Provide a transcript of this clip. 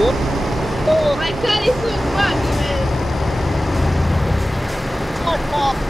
Yep. Oh, my car is so buggy, man. Fuck off.